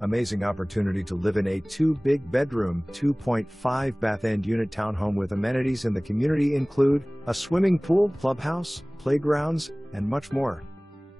Amazing opportunity to live in a two big bedroom, 2.5 bath end unit townhome with amenities in the community include a swimming pool, clubhouse, playgrounds, and much more.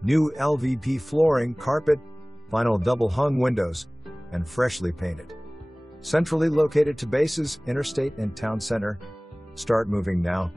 New LVP flooring, carpet, vinyl double hung windows, and freshly painted. Centrally located to bases, interstate, and town center. Start moving now.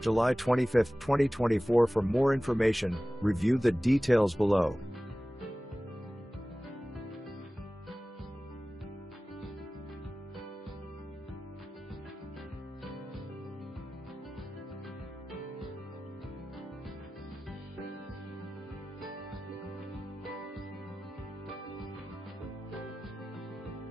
July 25, 2024. For more information, review the details below.